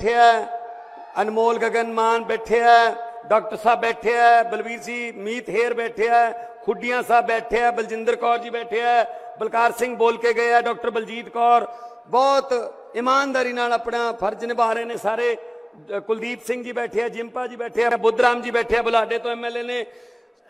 ਬੈਠੇ ਹੈ ਅਨਮੋਲ ਗਗਨ ਮਾਨ ਬੈਠੇ ਹੈ ਡਾਕਟਰ ਸਾਹਿਬ ਬੈਠੇ ਹੈ ਬਲਵੀਰ ਸਿੰਘ ਮੀਤ ਹੇਰ ਬੈਠੇ ਹੈ ਖੁੱਡੀਆਂ ਸਾਹਿਬ ਬੈਠੇ ਹੈ ਬਲਜਿੰਦਰ ਕੌਰ ਜੀ ਬੈਠੇ ਹੈ ਬਲਕਾਰ ਸਿੰਘ ਬੋਲ ਕੇ ਗਏ ਹੈ ਡਾਕਟਰ ਬਲਜੀਤ ਕੌਰ ਬਹੁਤ ਇਮਾਨਦਾਰੀ ਨਾਲ ਆਪਣਾ ਫਰਜ਼ ਨਿਭਾ ਰਹੇ ਨੇ ਸਾਰੇ ਅ, ਕੁਲਦੀਪ ਸਿੰਘ ਜੀ ਬੈਠੇ ਹੈ ਜਿੰਪਾ ਜੀ ਬੈਠੇ ਹੈ ਬੁੱਧਰਾਮ ਜੀ ਬੈਠੇ ਹੈ ਬੁਲਾਡੇ ਤੋਂ ਐਮਐਲਏ ਨੇ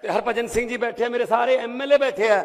ਤੇ ਹਰਭਜਨ ਸਿੰਘ ਜੀ ਬੈਠੇ ਹੈ ਮੇਰੇ ਸਾਰੇ ਐਮਐਲਏ ਬੈਠੇ ਹੈ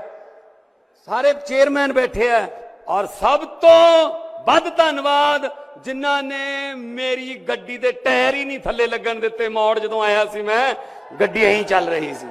ਸਾਰੇ ਚੇਅਰਮੈਨ ਬੈਠੇ ਆ ਔਰ ਸਭ ਤੋਂ ਵੱਧ ਧੰਨਵਾਦ ਜਿਨ੍ਹਾਂ ਨੇ ਮੇਰੀ ਗੱਡੀ ਦੇ ਟਾਇਰ ਹੀ ਨਹੀਂ ਥੱਲੇ ਲੱਗਣ ਦਿੱਤੇ, ਮੋੜ ਜਦੋਂ ਆਇਆ ਸੀ ਮੈਂ, ਗੱਡੀ ਐਂ ਚੱਲ ਰਹੀ ਸੀ।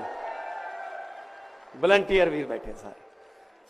ਵਲੰਟੀਅਰ ਵੀਰ ਬੈਠੇ ਸਾਰੇ।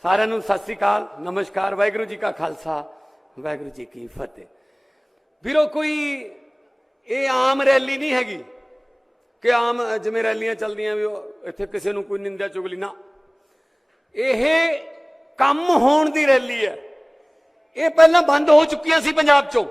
ਸਾਰਿਆਂ ਨੂੰ ਸਤਿ ਸ੍ਰੀ ਅਕਾਲ, ਨਮਸਕਾਰ, ਵਾਹਿਗੁਰੂ ਜੀ ਕਾ ਖਾਲਸਾ, ਵਾਹਿਗੁਰੂ ਜੀ ਕੀ ਫਤਿਹ। ਵੀਰੋ, ਕੋਈ ਇਹ ਆਮ ਰੈਲੀ ਨਹੀਂ ਹੈਗੀ ਕਿ ਆਮ ਜਿਵੇਂ ਰੈਲੀਆਂ ਚੱਲਦੀਆਂ ਵੀ ਇੱਥੇ ਕਿਸੇ ਨੂੰ ਕੋਈ ਨਿੰਦਿਆ ਚੁਗਲੀ ਨਾ। ਇਹ ਕੰਮ ਹੋਣ ਦੀ ਰੈਲੀ ਹੈ। ਇਹ ਪਹਿਲਾਂ ਬੰਦ ਹੋ ਚੁੱਕੀਆਂ ਸੀ ਪੰਜਾਬ ਚੋਂ।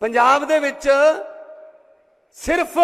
ਪੰਜਾਬ ਦੇ ਵਿੱਚ ਸਿਰਫ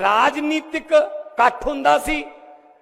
ਰਾਜਨੀਤਿਕ ਇਕੱਠ ਹੁੰਦਾ ਸੀ,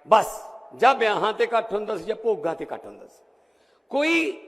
ਬਸ। ਜਾਂ ਵਿਆਹਾਂ ਤੇ ਇਕੱਠ ਹੁੰਦਾ ਸੀ, ਜਾਂ ਭੋਗਾਂ ਤੇ ਇਕੱਠ ਹੁੰਦਾ ਸੀ। ਕੋਈ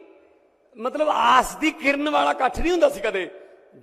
ਮਤਲਬ ਆਸ ਦੀ ਕਿਰਨ ਵਾਲਾ ਇਕੱਠ ਨਹੀਂ ਹੁੰਦਾ ਸੀ ਕਦੇ।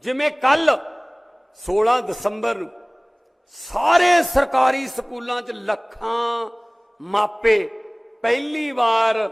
ਜਿਵੇਂ ਕੱਲ 16 ਦਸੰਬਰ ਨੂੰ ਸਾਰੇ ਸਰਕਾਰੀ ਸਕੂਲਾਂ 'ਚ ਲੱਖਾਂ ਮਾਪੇ ਪਹਿਲੀ ਵਾਰ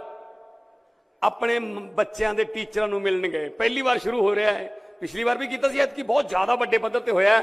ਆਪਣੇ ਬੱਚਿਆਂ ਦੇ ਟੀਚਰਾਂ ਨੂੰ ਮਿਲਣ ਗਏ ਪਹਿਲੀ ਵਾਰ ਸ਼ੁਰੂ ਹੋ ਰਿਹਾ ਹੈ। ਪਿਛਲੀ ਵਾਰ ਵੀ ਕੀਤਾ ਸੀ, ਐਤਕੀ ਬਹੁਤ ਜ਼ਿਆਦਾ ਵੱਡੇ ਪੱਧਰ ਤੇ ਹੋਇਆ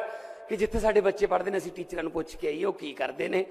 ਕਿ ਜਿੱਥੇ ਸਾਡੇ ਬੱਚੇ ਪੜ੍ਹਦੇ ਨੇ, ਅਸੀਂ ਟੀਚਰਾਂ ਨੂੰ ਪੁੱਛ ਕੇ ਆਈਏ, ਉਹ ਕੀ ਕਰਦੇ ਨੇ?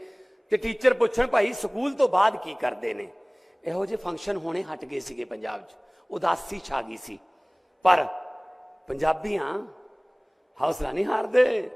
ਤੇ ਟੀਚਰ ਪੁੱਛਣ, ਭਾਈ, ਸਕੂਲ ਤੋਂ ਬਾਅਦ ਕੀ ਕਰਦੇ ਨੇ? ਇਹੋ ਜਿਹੇ ਫੰਕਸ਼ਨ ਹੋਣੇ ਹਟ ਗਏ ਸੀਗੇ ਪੰਜਾਬ 'ਚ। ਉਦਾਸੀ ਛਾ ਗਈ ਸੀ। ਪਰ ਪੰਜਾਬੀਆਂ ਹੌਸਲਾ ਨਹੀਂ ਹਾਰਦੇ।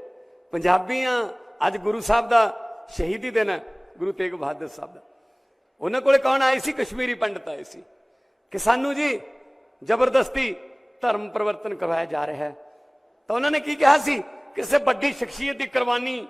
ਪੰਜਾਬੀਆਂ, ਅੱਜ ਗੁਰੂ ਸਾਹਿਬ ਦਾ ਸ਼ਹੀਦੀ ਦਿਨ ਹੈ, ਗੁਰੂ ਤੇਗ ਬਹਾਦਰ ਸਾਹਿਬ ਦਾ। ਉਹਨਾਂ ਕੋਲੇ ਕੌਣ ਆਏ ਸੀ? ਕਸ਼ਮੀਰੀ ਪੰਡਤ ਆਏ ਸੀ। ਕਿ ਸਾਨੂੰ ਜੀ ਜ਼ਬਰਦਸਤੀ ਧਰਮ ਪਰਿਵਰਤਨ ਕਰਵਾਇਆ ਜਾ ਰਿਹਾ ਹੈ। ਤਾਂ ਉਹਨਾਂ ਨੇ ਕੀ ਕਿਹਾ ਸੀ? ਕਿਸੇ ਵੱਡੀ ਸ਼ਖਸੀਅਤ ਦੀ ਕੁਰਬਾਨੀ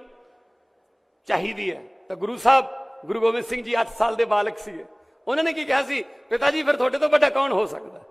ਚਾਹੀਦੀ ਹੈ। ਤਾਂ ਗੁਰੂ ਸਾਹਿਬ, ਗੁਰੂ ਗੋਬਿੰਦ ਸਿੰਘ ਜੀ 8 ਸਾਲ ਦੇ ਬਾਲਕ ਸੀ ਉਹਨਾਂ ਨੇ ਕੀ ਕਿਹਾ ਸੀ? ਪਿਤਾ ਜੀ, ਫਿਰ ਤੁਹਾਡੇ ਤੋਂ ਵੱਡਾ ਕੌਣ ਹੋ ਸਕਦਾ?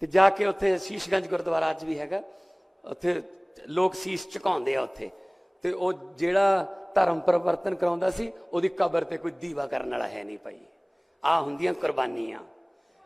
ਤੇ ਜਾ ਕੇ ਉੱਥੇ ਸ਼ੀਸ਼ਗੰਜ ਗੁਰਦੁਆਰਾ ਅੱਜ ਵੀ ਹੈਗਾ। ਉੱਥੇ ਲੋਕ ਸੀਸ ਝੁਕਾਉਂਦੇ ਆ ਉੱਥੇ। ਤੇ ਉਹ ਜਿਹੜਾ ਧਰਮ ਪਰਿਵਰਤਨ ਕਰਾਉਂਦਾ ਸੀ, ਉਹਦੀ ਕਬਰ ਤੇ ਕੋਈ ਦੀਵਾ ਕਰਨ ਵਾਲਾ ਹੈ ਨਹੀਂ ਭਾਈ। ਆ ਹੁੰਦੀਆਂ ਕੁਰਬਾਨੀਆਂ।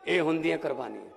ਇਹ ਹੁੰਦੀਆਂ ਕੁਰਬਾਨੀਆਂ।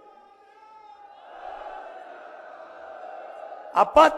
ਆਪਾਂ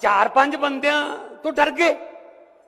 ਚਾਰ ਪੰਜ ਬੰਦਿਆਂ ਤੋਂ ਡਰ ਗਏ।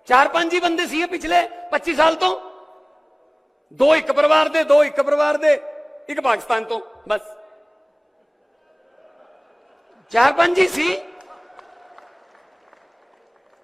ਚਾਰ ਪੰਜ ਹੀ ਬੰਦੇ ਸੀ ਪਿਛਲੇ 25 ਸਾਲ ਤੋਂ। ਦੋ ਇੱਕ ਪਰਿਵਾਰ ਦੇ, ਦੋ ਇੱਕ ਪਰਿਵਾਰ ਦੇ, ਇੱਕ ਪਾਕਿਸਤਾਨ ਤੋਂ, ਬਸ। ਚਾਰ ਪੰਜ ਹੀ ਸੀ।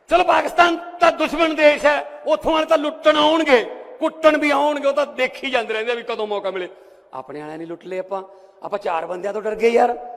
ਚਲੋ ਪਾਕਿਸਤਾਨ ਤਾਂ ਦੁਸ਼ਮਣ ਦੇਸ਼ ਹੈ। ਉੱਥੋਂ ਵਾਲੇ ਤਾਂ ਲੁੱਟਣ ਆਉਣਗੇ, ਕੁੱਟਣ ਵੀ ਆਉਣਗੇ, ਉਹ ਤਾਂ ਦੇਖੀ ਜਾਂਦੇ ਰਹਿੰਦੇ ਆ ਵੀ ਕਦੋਂ ਮੌਕਾ ਮਿਲੇ। ਆਪਣੇ ਵਾਲਿਆਂ ਨੇ ਲੁੱਟ ਲਏ ਆਪਾਂ। ਆਪਾਂ ਚਾਰ ਬੰਦਿਆਂ ਤੋਂ ਡਰ ਗਏ ਯਾਰ।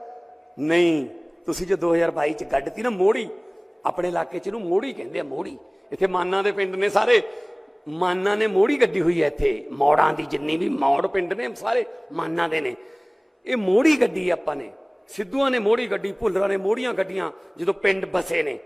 ਨਹੀਂ, ਤੁਸੀਂ ਜੋ 2022 ਚ ਗੱਡਤੀ ਨਾ ਮੋੜੀ ਆਪਣੇ ਇਲਾਕੇ ਚ ਇਹਨੂੰ ਮੋੜੀ ਕਹਿੰਦੇ ਆ ਮੋੜੀ ਇੱਥੇ ਮਾਨਾਂ ਦੇ ਪਿੰਡ ਨੇ ਸਾਰੇ। ਮਾਨਾਂ ਨੇ ਮੋੜੀ ਗੱਡੀ ਹੋਈ ਹੈ ਇੱਥੇ। ਮੌੜਾਂ ਦੀ ਜਿੰਨੀ ਵੀ ਮੌੜ ਪਿੰਡ ਨੇ, ਸਾਰੇ ਮਾਨਾਂ ਦੇ ਨੇ। ਇਹ ਮੋੜੀ ਗੱਡੀ ਆਪਾਂ ਨੇ। ਸਿੱਧੂਆਂ ਨੇ ਮੋੜੀ ਗੱਡੀ, ਭੁੱਲਰਾਂ ਨੇ ਮੋੜੀਆਂ ਗੱਡੀਆਂ, ਜਦੋਂ ਪਿੰਡ ਬਸੇ ਨੇ।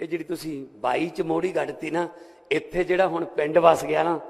ਇਹ ਜਿਹੜੀ ਤੁਸੀਂ 22 ਚ ਮੋੜੀ ਗੱਡਤੀ ਨਾ, ਇੱਥੇ ਜਿਹੜਾ ਹੁਣ ਪਿੰਡ ਵਸ ਗਿਆ ਨਾ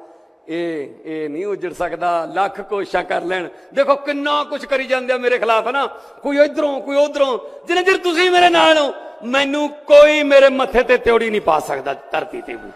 ਇਹ ਇਹ ਨਹੀਂ ਉਜੜ ਸਕਦਾ, ਲੱਖ ਕੋਸ਼ਿਸ਼ਾਂ ਕਰ ਲੈਣ। ਦੇਖੋ ਕਿੰਨਾ ਕੁਝ ਕਰੀ ਜਾਂਦੇ ਆ ਮੇਰੇ ਖਿਲਾਫ ਨਾ ਕੋਈ ਇਧਰੋਂ, ਕੋਈ ਉਧਰੋਂ। ਜਿੰਨੇ ਚਿਰ ਤੁਸੀਂ ਮੇਰੇ ਨਾਲ ਹੋ, ਮੈਨੂੰ ਕੋਈ ਮੇਰੇ ਮੱਥੇ ਤੇ ਤਿਉੜੀ ਨਹੀਂ ਪਾ ਸਕਦਾ, ਧਰਤੀ ਤੇ ਵੀ।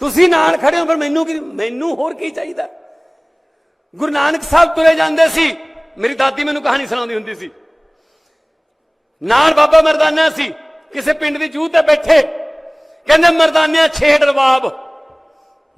ਤੁਸੀਂ ਨਾਲ ਖੜੇ ਹੋ ਪਰ ਮੈਨੂੰ ਕੀ, ਮੈਨੂੰ ਹੋਰ ਕੀ ਚਾਹੀਦਾ? ਗੁਰੂ ਨਾਨਕ ਸਾਹਿਬ ਤੁਰੇ ਜਾਂਦੇ ਸੀ। ਮੇਰੀ ਦਾਦੀ ਮੈਨੂੰ ਕਹਾਣੀ ਸੁਣਾਉਂਦੀ ਹੁੰਦੀ ਸੀ। ਨਾਲ ਬਾਬਾ ਮਰਦਾਨਾ ਸੀ। ਕਿਸੇ ਪਿੰਡ ਦੀ ਜੂਹ ਤੇ ਬੈਠੇ। ਕਹਿੰਦੇ, ਮਰਦਾਨਿਆਂ, ਛੇੜ ਰਵਾਬ।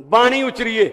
ਬਾਣੀ ਉਚਰੀਏ।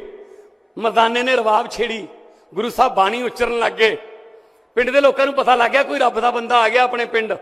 ਮਰਦਾਨੇ ਨੇ ਰਵਾਬ ਛੇੜੀ। ਗੁਰੂ ਸਾਹਿਬ ਬਾਣੀ ਉਚਰਨ ਲੱਗੇ ਪਿੰਡ ਦੇ ਲੋਕਾਂ ਨੂੰ ਪਤਾ ਲੱਗ ਗਿਆ, ਕੋਈ ਰੱਬ ਦਾ ਬੰਦਾ ਆ ਗਿਆ ਆਪਣੇ ਪਿੰਡ।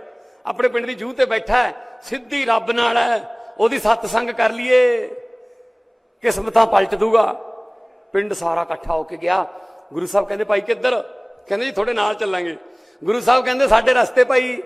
ਆਪਣੇ ਪਿੰਡ ਦੀ ਜੂਹ ਤੇ ਬੈਠਾ ਹੈ, ਸਿੱਧੀ ਰੱਬ ਨਾਲ ਹੈ, ਉਹਦੀ ਸਤਸੰਗ ਕਰ ਲਈਏ। ਕਿਸਮਤਾਂ ਪਲਟ ਦੂਗਾ। ਪਿੰਡ ਸਾਰਾ ਇਕੱਠਾ ਹੋ ਕੇ ਗਿਆ। ਗੁਰੂ ਸਾਹਿਬ ਕਹਿੰਦੇ, ਭਾਈ ਕਿੱਧਰ? ਕਹਿੰਦੇ, ਜੀ, ਤੁਹਾਡੇ ਨਾਲ ਚੱਲਾਂਗੇ। ਗੁਰੂ ਸਾਹਿਬ ਕਹਿੰਦੇ, ਸਾਡੇ ਰਸਤੇ ਭਾਈ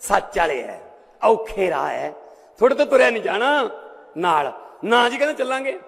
ਸੱਚ ਵਾਲੇ ਐ, ਔਖੇ ਰਾਹ ਐ। ਤੁਹਾਡੇ ਤੋਂ ਤੁਰਿਆ ਨਹੀਂ ਜਾਣਾ ਨਾਲ। ਨਾ ਜੀ, ਕਹਿੰਦੇ, ਚੱਲਾਂਗੇ।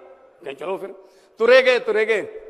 ਕਹਿੰਦੇ ਚਲੋ ਫਿਰ। ਤੁਰੇ ਗਏ ਤੁਰੇ ਗਏ।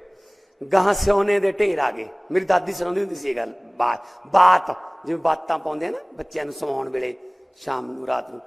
ਗਾਂ ਸਿਉਨੇ ਦੇ ਢੇਰ ਆ ਗਏ। ਮੇਰੀ ਦਾਦੀ ਸੁਣਾਉਂਦੀ ਹੁੰਦੀ ਸੀ ਇਹ ਗੱਲ। ਬਾਤ ਬਾਤ। ਜਿਵੇਂ ਬਾਤਾਂ ਪਾਉਂਦੇ ਆ ਨਾ ਬੱਚਿਆਂ ਨੂੰ ਸਵਾਉਣ ਵੇਲੇ, ਸ਼ਾਮ ਨੂੰ, ਰਾਤ ਨੂੰ,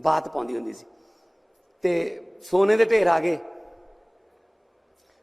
ਬਾਤ ਪਾਉਂਦੀ ਹੁੰਦੀ ਸੀ। ਤੇ ਸੋਨੇ ਦੇ ਢੇਰ ਆ ਗਏ।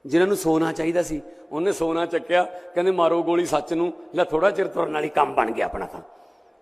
ਜਿਨ੍ਹਾਂ ਨੂੰ ਸੋਨਾ ਚਾਹੀਦਾ ਸੀ, ਉਹਨੇ ਸੋਨਾ ਚੱਕਿਆ। ਕਹਿੰਦੇ ਮਾਰੋ ਗੋਲੀ ਸੱਚ ਨੂੰ, ਲੈ ਥੋੜਾ ਚਿਰ ਤੁਰਨ ਵਾਲੀ ਕੰਮ ਬਣ ਗਿਆ ਆਪਣਾ ਤਾਂ।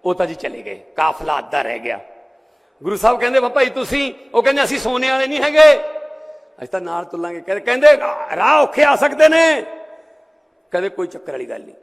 ਉਹ ਤਾਂ ਜੀ ਚਲੇ ਗਏ। ਕਾਫਲਾ ਅੱਧਾ ਰਹਿ ਗਿਆ। ਗੁਰੂ ਸਾਹਿਬ ਕਹਿੰਦੇ ਵਾ ਭਾਈ ਤੁਸੀਂ? ਉਹ ਕਹਿੰਦੇ, ਅਸੀਂ ਸੋਨੇ ਵਾਲੇ ਨਹੀਂ ਹੈਗੇ। ਅਸੀਂ ਤਾਂ ਨਾਲ ਤੁਲਾਂਗੇ। ਕਹਿੰਦੇ ਕਹਿੰਦੇ, ਰਾਹ ਔਖੇ ਆ ਸਕਦੇ ਨੇ। ਕਦੇ ਕੋਈ ਚੱਕਰ ਵਾਲੀ ਗੱਲ ਨਹੀਂ।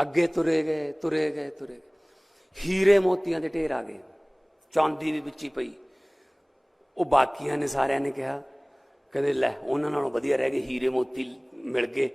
ਅੱਗੇ ਤੁਰੇ ਗਏ ਤੁਰੇ ਗਏ ਤੁਰੇ ਗਏ। ਹੀਰੇ ਮੋਤੀਆਂ ਦੇ ਢੇਰ ਆ ਗਏ। ਚਾਂਦੀ ਵੀ ਵਿੱਚ ਹੀ ਪਈ। ਉਹ ਬਾਕੀਆਂ ਨੇ ਸਾਰਿਆਂ ਨੇ ਕਿਹਾ, ਕਹਿੰਦੇ, ਲੈ, ਉਹਨਾਂ ਨਾਲੋਂ ਵਧੀਆ ਰਹਿ ਗਏ, ਹੀਰੇ ਮੋਤੀ ਮਿਲ ਗਏ।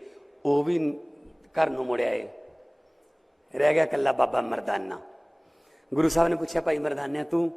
ਉਹ ਵੀ ਘਰ ਨੂੰ ਮੁੜਿਆ ਏ ਰਹਿ ਗਿਆ ਕੱਲਾ ਬਾਬਾ ਮਰਦਾਨਾ। ਗੁਰੂ ਸਾਹਿਬ ਨੇ ਪੁੱਛਿਆ, ਭਾਈ ਮਰਦਾਨਿਆ ਤੂੰ?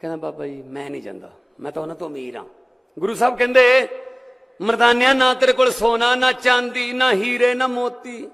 ਕਹਿੰਦਾ, ਬਾਬਾ ਜੀ, ਮੈਂ ਨਹੀਂ ਜਾਂਦਾ। ਮੈਂ ਤਾਂ ਉਹਨਾਂ ਤੋਂ ਅਮੀਰ ਹਾਂ। ਗੁਰੂ ਸਾਹਿਬ ਕਹਿੰਦੇ, ਮਰਦਾਨਿਆ, ਨਾ ਤੇਰੇ ਕੋਲ ਸੋਨਾ, ਨਾ ਚਾਂਦੀ, ਨਾ ਹੀਰੇ, ਨਾ ਮੋਤੀ।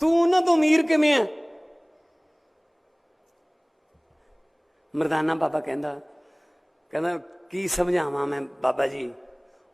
ਤੂੰ ਉਹਨਾਂ ਤੋਂ ਅਮੀਰ ਕਿਵੇਂ ਆ ਮਰਦਾਨਾ ਬਾਬਾ ਕਹਿੰਦਾ ਕਹਿੰਦਾ, ਕੀ ਸਮਝਾਵਾਂ ਮੈਂ ਬਾਬਾ ਜੀ?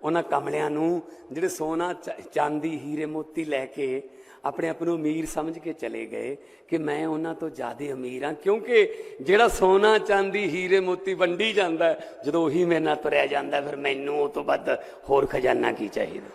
ਉਹਨਾਂ ਕਮਲਿਆਂ ਨੂੰ, ਜਿਹੜੇ ਸੋਨਾ ਚਾਂਦੀ, ਹੀਰੇ, ਮੋਤੀ ਲੈ ਕੇ ਆਪਣੇ ਆਪ ਨੂੰ ਅਮੀਰ ਸਮਝ ਕੇ ਚਲੇ ਗਏ ਕਿ ਮੈਂ ਉਹਨਾਂ ਤੋਂ ਜ਼ਿਆਦਾ ਅਮੀਰ ਹਾਂ, ਕਿਉਂਕਿ ਜਿਹੜਾ ਸੋਨਾ, ਚਾਂਦੀ, ਹੀਰੇ, ਮੋਤੀ ਵੰਡੀ ਜਾਂਦਾ ਜਦੋਂ ਉਹੀ ਮੇਰੇ ਨਾਲ ਤੁਰਿਆ ਜਾਂਦਾ ਫਿਰ ਮੈਨੂੰ ਉਹ ਤੋਂ ਵੱਧ ਹੋਰ ਖਜ਼ਾਨਾ ਕੀ ਚਾਹੀਦਾ?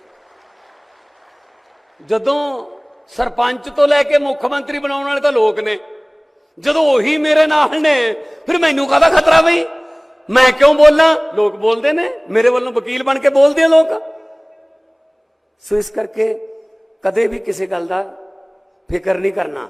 ਜਦੋਂ ਸਰਪੰਚ ਤੋਂ ਲੈ ਕੇ ਮੁੱਖ ਮੰਤਰੀ ਬਣਾਉਣ ਵਾਲੇ ਤਾਂ ਲੋਕ ਨੇ, ਜਦੋਂ ਉਹੀ ਮੇਰੇ ਨਾਲ ਨੇ, ਫਿਰ ਮੈਨੂੰ ਕਾਹਦਾ ਖਤਰਾ ਬਈ? ਮੈਂ ਕਿਉਂ ਬੋਲਾਂ? ਲੋਕ ਬੋਲਦੇ ਨੇ, ਮੇਰੇ ਵੱਲੋਂ ਵਕੀਲ ਬਣ ਕੇ ਬੋਲਦੇ ਆ ਲੋਕ। ਸੋ ਇਸ ਕਰਕੇ ਕਦੇ ਵੀ ਕਿਸੇ ਗੱਲ ਦਾ ਫਿਕਰ ਨਹੀਂ ਕਰਨਾ।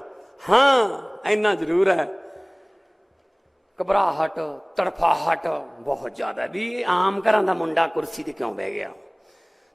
ਹਾਂ, ਇੰਨਾ ਜ਼ਰੂਰ ਹੈ। ਘਬਰਾਹਟ, ਤੜਫਾਹਟ ਬਹੁਤ ਜ਼ਿਆਦਾ ਵੀ ਇਹ ਆਮ ਘਰਾਂ ਦਾ ਮੁੰਡਾ ਕੁਰਸੀ ਤੇ ਕਿਉਂ ਬਹਿ ਗਿਆ?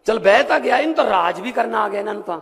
ਚਲ ਬਹਿ ਤਾਂ ਗਿਆ, ਇਹਨੂੰ ਤਾਂ ਰਾਜ ਵੀ ਕਰਨਾ ਆ ਗਿਆ ਇਹਨਾਂ ਨੂੰ ਤਾਂ।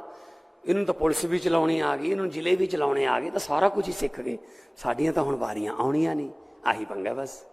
ਇਹਨੂੰ ਤਾਂ ਪੁਲਿਸ ਵੀ ਚਲਾਉਣੀ ਆ ਗਈ, ਇਹਨੂੰ ਜ਼ਿਲ੍ਹੇ ਵੀ ਚਲਾਉਣੇ ਆ ਗਏ, ਤਾਂ ਸਾਰਾ ਕੁਝ ਹੀ ਸਿੱਖ ਗਏ। ਸਾਡੀਆਂ ਤਾਂ ਹੁਣ ਵਾਰੀਆਂ ਆਉਣੀਆਂ ਨਹੀਂ, ਆਹੀ ਪੰਗਾ ਬਸ।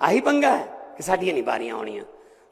ਆਹੀ ਪੰਗਾ ਹੈ ਕਿ ਸਾਡੀਆਂ ਨਹੀਂ ਵਾਰੀਆਂ ਆਉਣੀਆਂ।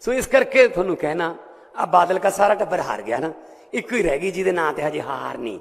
ਸੋ ਇਸ ਕਰਕੇ ਤੁਹਾਨੂੰ ਕਹਿਣਾ ਆ ਬਾਦਲ ਦਾ ਸਾਰਾ ਟੱਬਰ ਹਾਰ ਗਿਆ ਨਾ। ਇੱਕੋ ਹੀ ਰਹਿ ਗਈ, ਜਿਹਦੇ ਨਾਂ ਤੇ ਹਜੇ ਹਾਰ ਨਹੀਂ।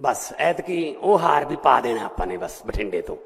ਬਸ, ਐਤਕੀ ਉਹ ਹਾਰ ਵੀ ਪਾ ਦੇਣਾ ਆਪਾਂ ਨੇ ਬਸ ਬਠਿੰਡੇ ਤੋਂ।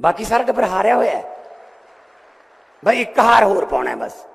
ਬਾਕੀ ਸਾਰਾ ਟੱਬਰ ਹਾਰਿਆ ਹੋਇਆ ਹੈ। ਭਾਈ ਇੱਕ ਹਾਰ ਹੋਰ ਪਾਉਣਾ ਬਸ।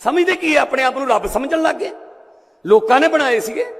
ਸਮਝਦੇ ਕੀ ਆਪਣੇ ਆਪ ਨੂੰ ਰੱਬ ਸਮਝਣ ਲੱਗ ਗਏ? ਲੋਕਾਂ ਨੇ ਬਣਾਏ ਸੀਗੇ।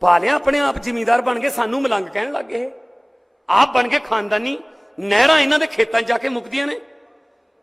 ਪਾ ਲਿਆ ਆਪਣੇ ਆਪ, ਜ਼ਿਮੀਂਦਾਰ ਬਣ ਗਏ ਸਾਨੂੰ ਮਲੰਗ ਕਹਿਣ ਲੱਗ ਗਏ ਆਪ ਬਣ ਕੇ ਖਾਨਦਾਨੀ, ਨਹਿਰਾਂ ਇਹਨਾਂ ਦੇ ਖੇਤਾਂ 'ਚ ਜਾ ਕੇ ਮੁਕਦੀਆਂ ਨੇ।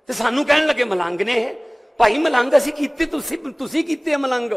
ਤੇ ਸਾਨੂੰ ਕਹਿਣ ਲੱਗੇ ਮਲੰਗ ਨੇ ਇਹ। ਭਾਈ ਮਲੰਗ ਅਸੀਂ ਕੀਤੇ, ਤੁਸੀਂ ਤੁਸੀਂ ਕੀਤੇ ਆ ਮਲੰਗ?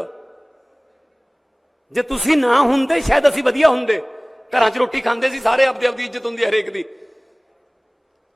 ਜੇ ਤੁਸੀਂ ਨਾ ਹੁੰਦੇ, ਸ਼ਾਇਦ ਅਸੀਂ ਵਧੀਆ ਹੁੰਦੇ। ਘਰਾਂ 'ਚ ਰੋਟੀ ਖਾਂਦੇ ਸੀ, ਸਾਰੇ ਆਪਦੇ ਆਪਦੀ ਇੱਜ਼ਤ ਹੁੰਦੀ ਹਰੇਕ ਦੀ।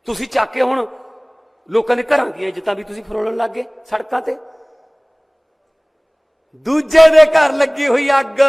ਤੁਸੀਂ ਚੱਕ ਕੇ ਹੁਣ ਲੋਕਾਂ ਦੇ ਘਰਾਂ ਦੀਆਂ ਇੱਜ਼ਤਾਂ ਵੀ ਤੁਸੀਂ ਫਰੋਲਣ ਲੱਗ ਗਏ ਸੜਕਾਂ ਤੇ। ਦੂਜੇ ਦੇ ਘਰ ਲੱਗੀ ਹੋਈ ਅੱਗ।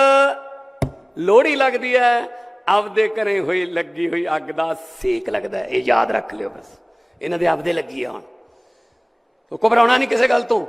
ਲੋਹੜੀ ਲੱਗਦੀ ਹੈ ਆਪਦੇ ਘਰੇ ਹੋਈ ਲੱਗੀ ਹੋਈ ਅੱਗ ਦਾ ਸੇਕ ਲੱਗਦਾ ਇਹ ਯਾਦ ਰੱਖ ਲਿਓ ਬਸ। ਇਹਨਾਂ ਦੇ ਆਪਦੇ ਲੱਗੀ ਆ ਹੁਣ। ਘਬਰਾਉਣਾ ਨਹੀਂ ਕਿਸੇ ਗੱਲ ਤੋਂ।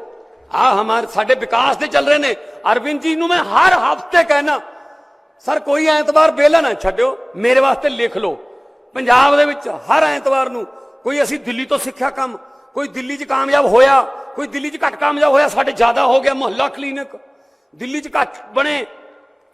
ਆ ਹਮਾਰ ਸਾਡੇ ਵਿਕਾਸ ਦੇ ਚੱਲ ਰਹੇ ਨੇ। ਅਰਵਿੰਦ ਜੀ ਨੂੰ ਮੈਂ ਹਰ ਹਫ਼ਤੇ ਕਹਿਣਾ ਸਰ, ਕੋਈ ਐਤਵਾਰ ਵਿਹਲਾ ਨਾ ਛੱਡਿਓ, ਮੇਰੇ ਵਾਸਤੇ ਲਿਖ ਲਓ। ਪੰਜਾਬ ਦੇ ਵਿੱਚ ਹਰ ਐਤਵਾਰ ਨੂੰ ਕੋਈ ਅਸੀਂ ਦਿੱਲੀ ਤੋਂ ਸਿੱਖਿਆ ਕੰਮ, ਕੋਈ ਦਿੱਲੀ 'ਚ ਕਾਮਯਾਬ ਹੋਇਆ, ਕੋਈ ਦਿੱਲੀ 'ਚ ਘੱਟ ਕਾਮਯਾਬ ਹੋਇਆ, ਸਾਡੇ ਜ਼ਿਆਦਾ ਹੋ ਗਿਆ ਮੁਹੱਲਾ ਕਲੀਨਿਕ। ਦਿੱਲੀ 'ਚ ਘੱਟ ਬਣੇ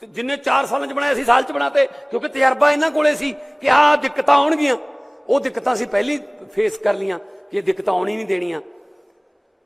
ਜਿੰਨੇ 4 ਸਾਲਾਂ 'ਚ ਬਣਾਏ ਅਸੀਂ ਸਾਲ 'ਚ ਬਣਾਤੇ, ਕਿਉਂਕਿ ਤਜਰਬਾ ਇਹਨਾਂ ਕੋਲੇ ਸੀ ਕਿ ਆਹ ਦਿੱਕਤਾਂ ਆਉਣਗੀਆਂ। ਉਹ ਦਿੱਕਤਾਂ ਅਸੀਂ ਪਹਿਲੀ ਫੇਸ ਕਰ ਲੀਆਂ ਕਿ ਇਹ ਦਿੱਕਤਾਂ ਆਉਣੀ ਨਹੀਂ ਦੇਣੀਆਂ।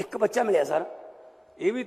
ਇੱਕ ਬੱਚਾ ਮਿਲਿਆ ਸਰ। ਇਹ ਵੀ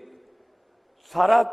ਸਾਰਾ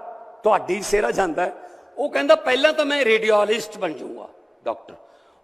ਤੁਹਾਡੀ ਸੇਰਾ ਜਾਂਦਾ ਹੈ। ਉਹ ਕਹਿੰਦਾ, ਪਹਿਲਾਂ ਤਾਂ ਮੈਂ ਰੇਡੀਓਲੋਜਿਸਟ ਬਣ ਜਾਊਂਗਾ, ਡਾਕਟਰ।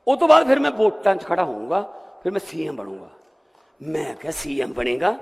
ਉਹ ਤੋਂ ਬਾਅਦ ਫਿਰ ਮੈਂ ਵੋਟਾਂ 'ਚ ਖੜਾ ਹੋਊਂਗਾ, ਫਿਰ ਮੈਂ ਸੀਐਮ ਬਣੂੰਗਾ। ਮੈਂ ਕਿਹਾ, ਸੀਐਮ ਬਣੇਗਾ?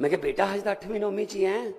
ਮੈਂ ਕਿਹਾ, ਬੇਟਾ, ਹਜੇ ਤਾਂ 8ਵੀਂ 9ਵੀਂ 'ਚ ਹੀ ਹੈ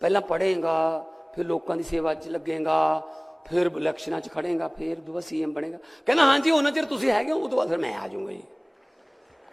ਪਹਿਲਾਂ ਪੜ੍ਹੇਗਾ, ਫਿਰ ਲੋਕਾਂ ਦੀ ਸੇਵਾ 'ਚ ਲੱਗੇਗਾ, ਫਿਰ ਇਲੈਕਸ਼ਨਾਂ 'ਚ ਖੜੇਗਾ, ਫਿਰ ਦੁਬਾਰਾ ਸੀਐਮ ਬਣੇਗਾ। ਕਹਿੰਦਾ, ਹਾਂਜੀ, ਉਹਨਾਂ ਚਿਰ ਤੁਸੀਂ ਹੈਗੇ ਹੋ, ਉਹ ਤੋਂ ਬਾਅਦ ਫਿਰ ਮੈਂ ਆ ਜਾਊਂਗਾ ਜੀ।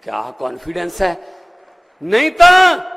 ਕਿਆ ਕੌਨਫੀਡੈਂਸ ਹੈ। ਨਹੀਂ ਤਾਂ ਨ-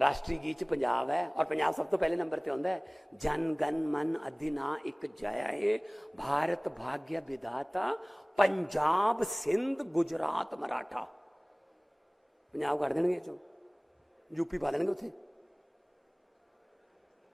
ਰਾਸ਼ਟਰੀ ਗੀਤ ਚ ਪੰਜਾਬ ਹੈ ਔਰ ਪੰਜਾਬ ਸਭ ਤੋਂ ਪਹਿਲੇ ਨੰਬਰ ਤੇ ਆਉਂਦਾ ਹੈ, ਜਨ ਗਨ ਮਨ ਅਧਿਨਾ ਇੱਕ ਜਇਆ ਹੈ ਭਾਰਤ ਭਾਗਯ ਵਿਦਾਤਾ ਪੰਜਾਬ ਸਿੰਧ ਗੁਜਰਾਤ ਮਰਾਠਾ। ਪੰਜਾਬ ਕੱਢ ਦੇਣਗੇ ਇਹ ਚੋਂ। ਯੂਪੀ ਪਾ ਦੇਣਗੇ ਉੱਥੇ।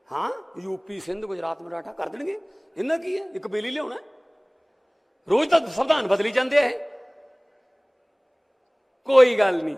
ਹਾਂ ਯੂਪੀ ਸਿੰਧ, ਗੁਜਰਾਤ, ਮਰਾਠਾ ਕਰ ਦੇਣਗੇ। ਇਹਨਾਂ ਕੀ ਹੈ? ਇੱਕ ਬੇਲੀ ਲਿਆਉਣਾ ਰੋਜ਼ ਤਾਂ ਸੰਵਿਧਾਨ ਬਦਲੀ ਜਾਂਦੇ ਆ ਕੋਈ ਗੱਲ ਨਹੀਂ।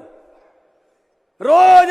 ਰੋਜ਼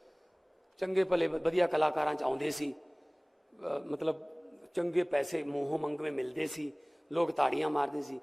ਚੰਗੇ ਭਲੇ ਵਧੀਆ ਕਲਾਕਾਰਾਂ ਚ ਆਉਂਦੇ ਸੀ। ਮਤਲਬ ਚੰਗੇ ਪੈਸੇ ਮੂੰਹੋਂ ਮੰਗਵੇਂ ਮਿਲਦੇ ਸੀ। ਲੋਕ ਤਾੜੀਆਂ ਮਾਰਦੇ ਸੀ।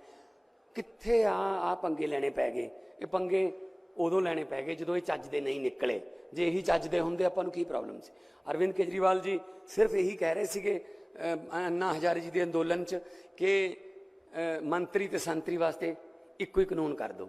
ਕਿੱਥੇ ਆ ਆ ਪੰਗੇ ਲੈਣੇ ਪੈ ਗਏ? ਇਹ ਪੰਗੇ ਉਦੋਂ ਲੈਣੇ ਪੈ ਗਏ ਜਦੋਂ ਇਹ ਚੱਜ ਦੇ ਨਹੀਂ ਨਿਕਲੇ। ਜੇ ਇਹੀ ਚੱਜ ਦੇ ਹੁੰਦੇ, ਆਪਾਂ ਨੂੰ ਕੀ ਪ੍ਰੋਬਲਮ ਸੀ? ਅਰਵਿੰਦ ਕੇਜਰੀਵਾਲ ਜੀ ਸਿਰਫ ਇਹੀ ਕਹਿ ਰਹੇ ਸੀਗੇ ਅੰਨਾ ਹਜ਼ਾਰੇ ਜੀ ਦੇ ਅੰਦੋਲਨ ਚ ਕਿ ਮੰਤਰੀ ਤੇ ਸੰਤਰੀ ਵਾਸਤੇ ਇੱਕੋ ਹੀ ਕਾਨੂੰਨ ਕਰ ਦਿਓ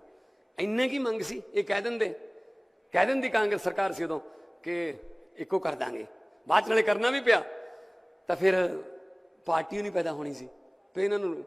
ਇੰਨੇ ਕੀ ਮੰਗ ਸੀ? ਇਹ ਕਹਿ ਦਿੰਦੇ। ਕਹਿ ਦਿੰਦੀ ਕਾਂਗਰਸ ਸਰਕਾਰ ਸੀ ਉਦੋਂ ਕਿ ਇੱਕੋ ਕਰ ਦਾਂਗੇ। ਬਾਅਦ 'ਚ ਨਾਲੇ ਕਰਨਾ ਵੀ ਪਿਆ। ਤਾਂ ਫਿਰ ਪਾਰਟੀ ਨਹੀਂ ਪੈਦਾ ਹੋਣੀ ਸੀ। ਫਿਰ ਇਹਨਾਂ ਨੂੰ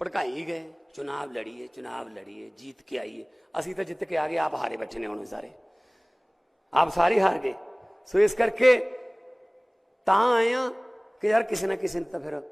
ਭੜਕਾਈ ਗਏ। ਚੁਣਾਵ ਲੜੀਏ ਚੁਣਾਵ ਲੜੀਏ, ਜੀਤ ਕੇ ਆਈਏ। ਅਸੀਂ ਤਾਂ ਜਿੱਤ ਕੇ ਆ ਗਏ, ਆਪ ਹਾਰੇ ਬੈਠੇ ਨੇ ਹੁਣ ਸਾਰੇ। ਆਪ ਸਾਰੇ ਹਾਰ ਗਏ। ਸੋ ਇਸ ਕਰਕੇ ਤਾਂ ਆਏ ਆ ਕਿ ਯਾਰ ਕਿਸੇ ਨਾ ਕਿਸੇ ਨੇ ਤਾਂ ਫਿਰ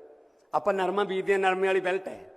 ਆਪਾਂ ਨਰਮਾ ਬੀਜਦੇ ਆ ਨਰਮੇ ਵਾਲੀ ਬੈਲਟ ਹੈ।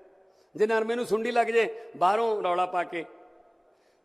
ਜੇ ਨਰਮੇ ਨੂੰ ਸੁੰਡੀ ਲੱਗ ਜੇ, ਬਾਹਰੋਂ ਰੌਲਾ ਪਾ ਕੇ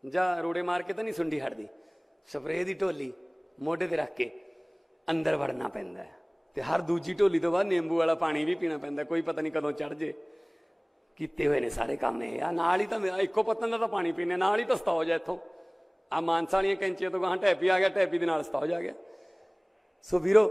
ਜਾਂ ਰੋੜੇ ਮਾਰ ਕੇ ਤਾਂ ਨਹੀਂ ਸੁੰਡੀ ਹਟਦੀ। ਸਪਰੇਅ ਦੀ ਢੋਲੀ। ਮੋਢੇ ਤੇ ਰੱਖ ਕੇ ਅੰਦਰ ਵੜਨਾ ਪੈਂਦਾ ਹੈ। ਤੇ ਹਰ ਦੂਜੀ ਢੋਲੀ ਤੋਂ ਬਾਅਦ ਨਿੰਬੂ ਵਾਲਾ ਪਾਣੀ ਵੀ ਪੀਣਾ ਪੈਂਦਾ ਕੋਈ ਪਤਾ ਨਹੀਂ ਕਦੋਂ ਚੜ ਜੇ। ਕੀਤੇ ਹੋਏ ਨੇ ਸਾਰੇ ਕੰਮ ਇਹ। ਆ ਨਾਲ ਹੀ ਤਾਂ ਮੇਰਾ ਇੱਕੋ ਪੱਤਨ ਦਾ ਤਾਂ ਪਾਣੀ ਪੀਣੇ ਨਾਲ ਹੀ ਤਾਂ ਸਤੌਜ ਹੈ ਇੱਥੋਂ। ਆ ਮਾਨਸਾ ਵਾਲੀਆਂ ਕੈਂਚੀਆਂ ਤੋਂ ਗਾਂ ਟੈਪੀ ਆ ਗਿਆ ਟੈਪੀ ਦੇ ਨਾਲ ਸਤੌਜ ਆ ਗਿਆ। ਸੋ ਵੀਰੋ,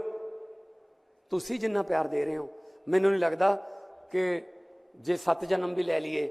ਤੁਸੀਂ ਜਿੰਨਾ ਪਿਆਰ ਦੇ ਰਹੇ ਹੋ, ਮੈਨੂੰ ਨਹੀਂ ਲੱਗਦਾ ਕਿ ਜੇ ਸੱਤ ਜਨਮ ਵੀ ਲੈ ਲਈਏ,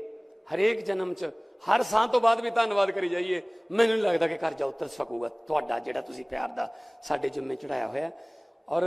ਹਰੇਕ ਜਨਮ 'ਚ ਹਰ ਸਾਹ ਤੋਂ ਬਾਅਦ ਵੀ ਧੰਨਵਾਦ ਕਰੀ ਜਾਈਏ। ਮੈਨੂੰ ਨਹੀਂ ਲੱਗਦਾ ਕਿ ਕਰਜ਼ਾ ਉਤਰ ਸਕੂਗਾ। ਤੁਹਾਡਾ ਜਿਹੜਾ ਤੁਸੀਂ ਪਿਆਰ ਦਾ ਸਾਡੇ ਜਿੰਮੇ ਚੜਾਇਆ ਹੋਇਆ। ਔਰ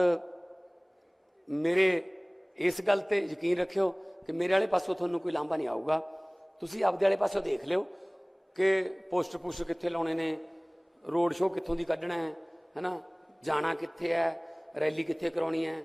ਮੇਰੇ ਇਸ ਗੱਲ ਤੇ ਯਕੀਨ ਰੱਖਿਓ ਕਿ ਮੇਰੇ ਵਾਲੇ ਪਾਸੋਂ ਤੁਹਾਨੂੰ ਕੋਈ ਲਾਂਭਾ ਨਹੀਂ ਆਊਗਾ। ਤੁਸੀਂ ਆਪਦੇ ਵਾਲੇ ਪਾਸੋਂ ਦੇਖ ਲਿਓ ਕਿ ਪੋਸਟਰ ਪੋਸਟਰ ਕਿੱਥੇ ਲਾਉਣੇ ਨੇ, ਰੋਡ ਸ਼ੋਅ ਕਿੱਥੋਂ ਦੀ ਕੱਢਣਾ ਹੈ, ਹੈਨਾ? ਜਾਣਾ ਕਿੱਥੇ ਹੈ, ਰੈਲੀ ਕਿੱਥੇ ਕਰਾਉਣੀ ਹੈ।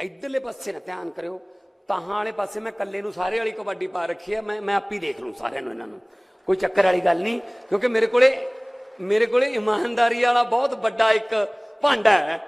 ਇਧਰਲੇ ਪਾਸੇ ਨਾ ਧਿਆਨ ਕਰਿਓ। ਤਾਹਾਂ ਵਾਲੇ ਪਾਸੇ ਮੈਂ ਇਕੱਲੇ ਨੂੰ ਸਾਰੇ ਵਾਲੀ ਕਬੱਡੀ ਪਾ ਰੱਖੀ ਹੈ ਮੈਂ ਮੈਂ ਆਪ ਹੀ ਦੇਖ ਲੂੰ ਸਾਰਿਆਂ ਨੂੰ ਇਹਨਾਂ ਨੂੰ। ਕੋਈ ਚੱਕਰ ਵਾਲੀ ਗੱਲ ਨਹੀਂ, ਕਿਉਂਕਿ ਮੇਰੇ ਕੋਲੇ ਮੇਰੇ ਕੋਲੇ ਇਮਾਨਦਾਰੀ ਵਾਲਾ ਬਹੁਤ ਵੱਡਾ ਇੱਕ ਭਾਂਡਾ ਹੈ।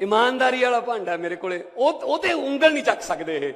ਇਮਾਨਦਾਰੀ ਵਾਲਾ ਭਾਂਡਾ ਮੇਰੇ ਕੋਲੇ। ਉਹ ਉਹਤੇ ਉਂਗਲ ਨਹੀਂ ਚੱਕ ਸਕਦੇ ਇਹ।